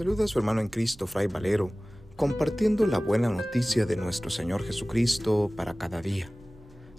saluda a su hermano en Cristo, Fray Valero, compartiendo la buena noticia de nuestro Señor Jesucristo para cada día.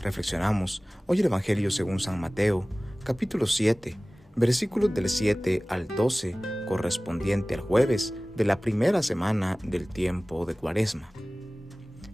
Reflexionamos hoy el Evangelio según San Mateo, capítulo 7, versículos del 7 al 12, correspondiente al jueves de la primera semana del tiempo de Cuaresma.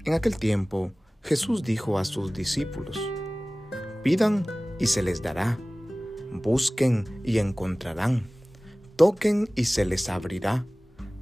En aquel tiempo, Jesús dijo a sus discípulos, Pidan y se les dará, busquen y encontrarán Toquen y se les abrirá,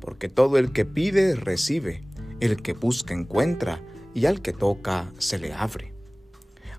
porque todo el que pide recibe, el que busca encuentra, y al que toca se le abre.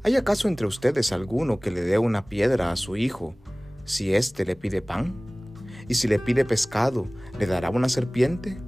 ¿Hay acaso entre ustedes alguno que le dé una piedra a su hijo si éste le pide pan? ¿Y si le pide pescado, le dará una serpiente?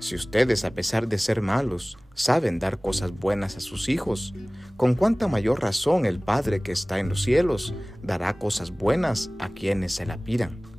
Si ustedes, a pesar de ser malos, saben dar cosas buenas a sus hijos, con cuánta mayor razón el Padre que está en los cielos dará cosas buenas a quienes se la pidan.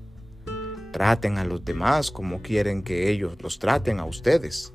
Traten a los demás como quieren que ellos los traten a ustedes.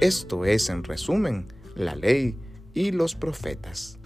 Esto es, en resumen, la ley y los profetas.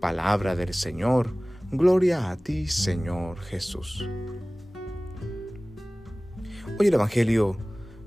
Palabra del Señor, gloria a ti, Señor Jesús. Hoy el Evangelio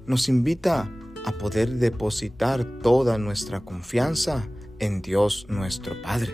nos invita a poder depositar toda nuestra confianza en Dios nuestro Padre.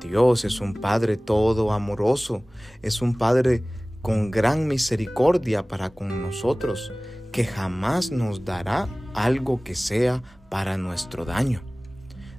Dios es un Padre todo amoroso, es un Padre con gran misericordia para con nosotros, que jamás nos dará algo que sea para nuestro daño.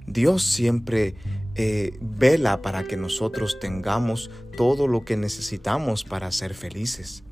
Dios siempre eh, vela para que nosotros tengamos todo lo que necesitamos para ser felices.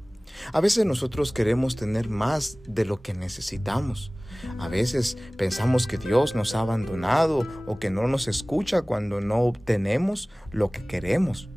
A veces nosotros queremos tener más de lo que necesitamos. A veces pensamos que Dios nos ha abandonado o que no nos escucha cuando no obtenemos lo que queremos.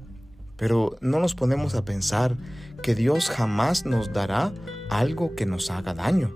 Pero no nos ponemos a pensar que Dios jamás nos dará algo que nos haga daño.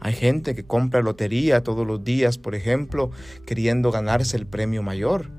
Hay gente que compra lotería todos los días, por ejemplo, queriendo ganarse el premio mayor,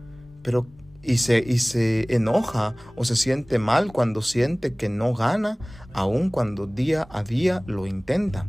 pero y se, y se enoja o se siente mal cuando siente que no gana, aun cuando día a día lo intenta.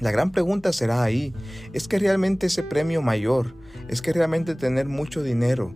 La gran pregunta será ahí, ¿es que realmente ese premio mayor, es que realmente tener mucho dinero,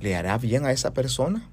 le hará bien a esa persona?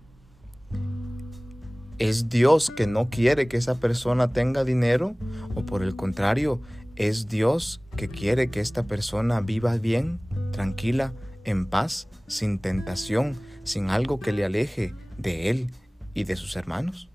¿Es Dios que no quiere que esa persona tenga dinero? ¿O por el contrario, es Dios que quiere que esta persona viva bien, tranquila, en paz, sin tentación, sin algo que le aleje de Él y de sus hermanos?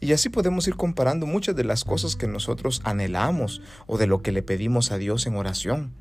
Y así podemos ir comparando muchas de las cosas que nosotros anhelamos o de lo que le pedimos a Dios en oración.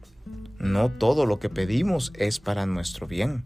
No todo lo que pedimos es para nuestro bien.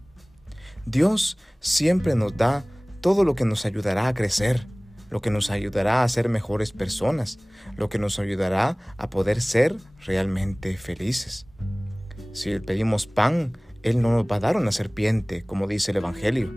Dios siempre nos da todo lo que nos ayudará a crecer, lo que nos ayudará a ser mejores personas, lo que nos ayudará a poder ser realmente felices. Si le pedimos pan, Él no nos va a dar una serpiente, como dice el Evangelio.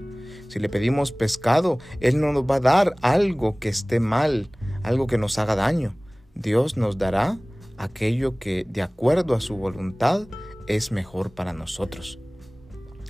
Si le pedimos pescado, Él no nos va a dar algo que esté mal, algo que nos haga daño. Dios nos dará aquello que, de acuerdo a su voluntad, es mejor para nosotros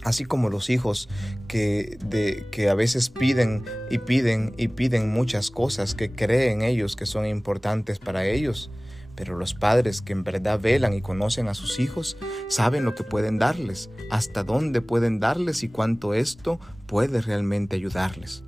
así como los hijos que, de, que a veces piden y piden y piden muchas cosas que creen ellos que son importantes para ellos. Pero los padres que en verdad velan y conocen a sus hijos saben lo que pueden darles, hasta dónde pueden darles y cuánto esto puede realmente ayudarles.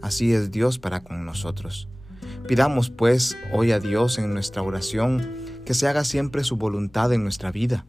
Así es Dios para con nosotros. Pidamos pues hoy a Dios en nuestra oración que se haga siempre su voluntad en nuestra vida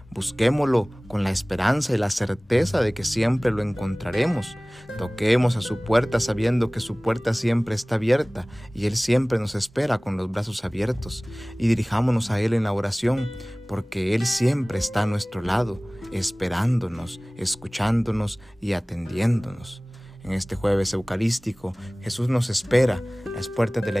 Busquémoslo con la esperanza y la certeza de que siempre lo encontraremos. Toquemos a su puerta sabiendo que su puerta siempre está abierta y Él siempre nos espera con los brazos abiertos. Y dirijámonos a Él en la oración porque Él siempre está a nuestro lado, esperándonos, escuchándonos y atendiéndonos. En este jueves eucarístico, Jesús nos espera. Las puertas de la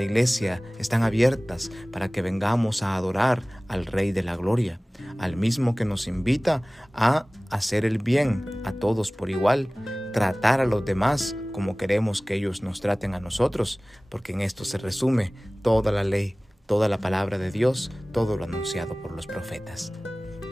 iglesia están abiertas para que vengamos a adorar al Rey de la Gloria, al mismo que nos invita a hacer el bien a todos por igual, tratar a los demás como queremos que ellos nos traten a nosotros, porque en esto se resume toda la ley, toda la palabra de Dios, todo lo anunciado por los profetas.